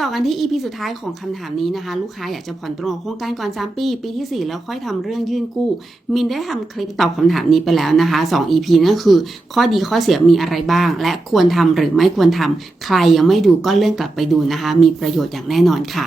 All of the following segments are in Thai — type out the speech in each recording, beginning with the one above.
ต่อกันที่ EP สุดท้ายของคำถามนี้นะคะ ลูกค้าอยากจะผ่อนตรงโครงการก่อน3ปี ปีที่ 4 แล้วค่อยทำเรื่องยื่นกู้ มินได้ทำคลิปตอบคำถามนี้ไปแล้วนะคะ 2 EP นั่นคือ ข้อดีข้อเสียมีอะไรบ้าง และควรทำหรือไม่ควรทำใครยังไม่ดูก็เลื่อนกลับไปดูนะคะ มีประโยชน์อย่างแน่นอนค่ะ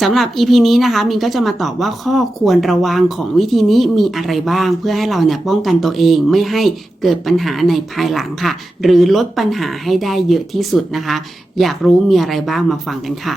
สำหรับ EP นี้นะคะมินก็จะมาตอบว่าข้อควรระวังของวิธีนี้มีอะไรบ้าง เพื่อให้เราเนี่ยป้องกันตัวเองไม่ให้เกิดปัญหาในภายหลังค่ะ หรือลดปัญหาให้ได้เยอะที่สุดนะคะ อยากรู้มีอะไรบ้างมาฟังกันค่ะ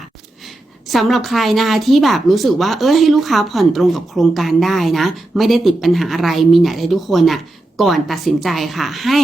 สำหรับใครนะคะที่แบบรู้สึกว่าเออให้ลูกค้าผ่อนตรงกับโครงการได้นะ ไม่ได้ติดปัญหาอะไรมีอยากให้ทุกคนน่ะก่อนตัดสินใจค่ะให้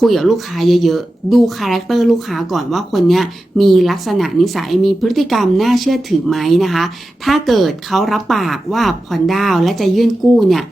คุยกับลูกค้าเยอะๆ ดูคาแรคเตอร์ลูกค้าก่อนว่าคนเนี้ยมีลักษณะนิสัยมีพฤติกรรมน่าเชื่อถือไหมนะคะ ถ้าเกิดเขารับปากว่าผ่อนดาวและจะยื่นกู้เนี่ย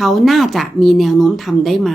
เขาน่าจะมีแนวโน้มทำได้ไหม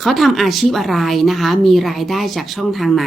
เขาทำอาชีพอะไรนะคะ มีรายได้จากช่องทางไหน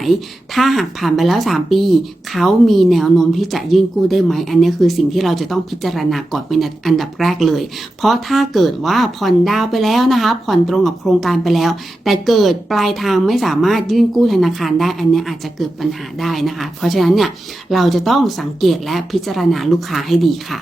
ถ้าหากผ่านไปแล้ว 3 ปี เขามีแนวโน้มที่จะยื่นกู้ได้ไหม อันนี้คือสิ่งที่เราจะต้องพิจารณาก่อนเป็นอันดับแรกเลย เพราะถ้าเกิดว่าผ่อนดาวน์ไปแล้วนะคะ ผ่อนตรงกับโครงการไปแล้ว แต่เกิดปลายทางไม่สามารถยื่นกู้ธนาคารได้ อันนี้อาจจะเกิดปัญหาได้นะคะ เพราะฉะนั้นเนี่ยเราจะต้องสังเกตและพิจารณาลูกค้าให้ดีค่ะ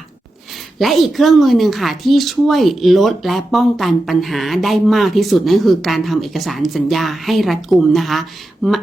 และอีกเครื่องมือหนึ่งค่ะที่ช่วยลดและป้องกันปัญหาได้มากที่สุดนั่นคือการทำเอกสารสัญญาให้รัดกุมนะคะ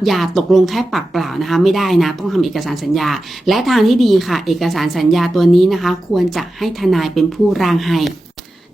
อย่าตกลงแค่ปากเปล่านะคะ ไม่ได้นะต้องทำเอกสารสัญญา และทางที่ดีค่ะ เอกสารสัญญาตัวนี้นะคะ ควรจะให้ทนายเป็นผู้ร่างให้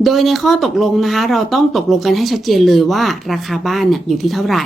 โดยในข้อตกลงนะคะ เราต้องตกลงกันให้ชัดเจนเลยว่าราคาบ้านเนี่ยอยู่ที่เท่าไหร่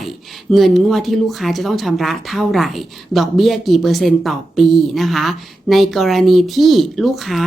เงินงวดที่ลูกค้าจะต้องชำระเท่าไหร่ ดอกเบี้ยกี่เปอร์เซ็นต์ต่อปีนะคะ ในกรณีที่ลูกค้า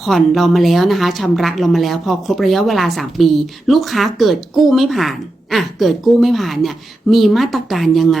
ผ่อนเรามาแล้วนะคะชำระเรามาแล้ว พอครบระยะเวลา 3 ปี ลูกค้าเกิดกู้ไม่ผ่านอะเกิดกู้ไม่ผ่านเนี่ยมีมาตรการยังไง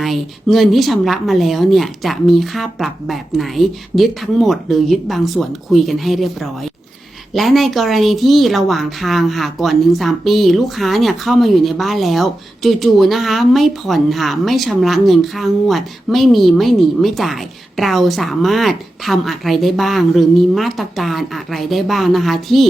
เงินที่ชำระมาแล้วเนี่ยจะมีค่าปรับแบบไหน ยึดทั้งหมดหรือยึดบางส่วนคุยกันให้เรียบร้อย และในกรณีที่ระหว่างทางค่ะก่อนถึง3ปี ลูกค้าเนี่ยเข้ามาอยู่ในบ้านแล้ว จู่ๆนะคะ ไม่ผ่อนค่ะ ไม่ชำระเงินค่างวด ไม่มีไม่หนีไม่จ่าย เราสามารถทำอะไรได้บ้าง หรือมีมาตรการอะไรได้บ้างนะคะ ที่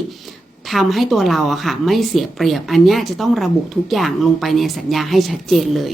ทำให้ตัวเราอะค่ะ ไม่เสียเปรียบ อันนี้จะต้องระบุทุกอย่างลงไปในสัญญาให้ชัดเจนเลย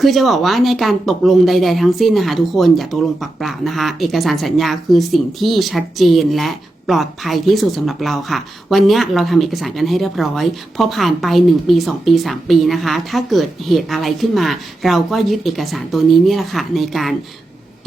คือจะบอกว่าในการตกลงใด ๆ ทั้งสิ้นนะคะ ทุกคนอย่าตกลงปากเปล่านะคะ เอกสารสัญญาคือสิ่งที่ชัดเจนและ ปลอดภัยที่สุดสำหรับเราค่ะ วันนี้เราทำเอกสารกันให้เรียบร้อย พอผ่านไป 1 ปี 2 ปี 3 ปีนะคะ ถ้าเกิดเหตุอะไรขึ้นมา เราก็ยึดเอกสารตัวนี้นี่แหละค่ะในการ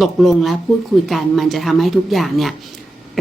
ตกลงและพูดคุยกัน มันจะทำให้ทุกอย่างเนี่ย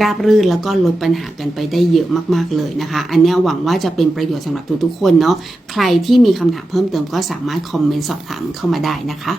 ราบรื่นแล้วก็ลดปัญหากันไปได้เยอะมากๆเลยนะคะ อันนี้หวังว่าจะเป็นประโยชน์สำหรับทุกๆคนเนาะ ใครที่มีคำถามเพิ่มเติมก็สามารถคอมเมนต์สอบถามเข้ามาได้นะคะ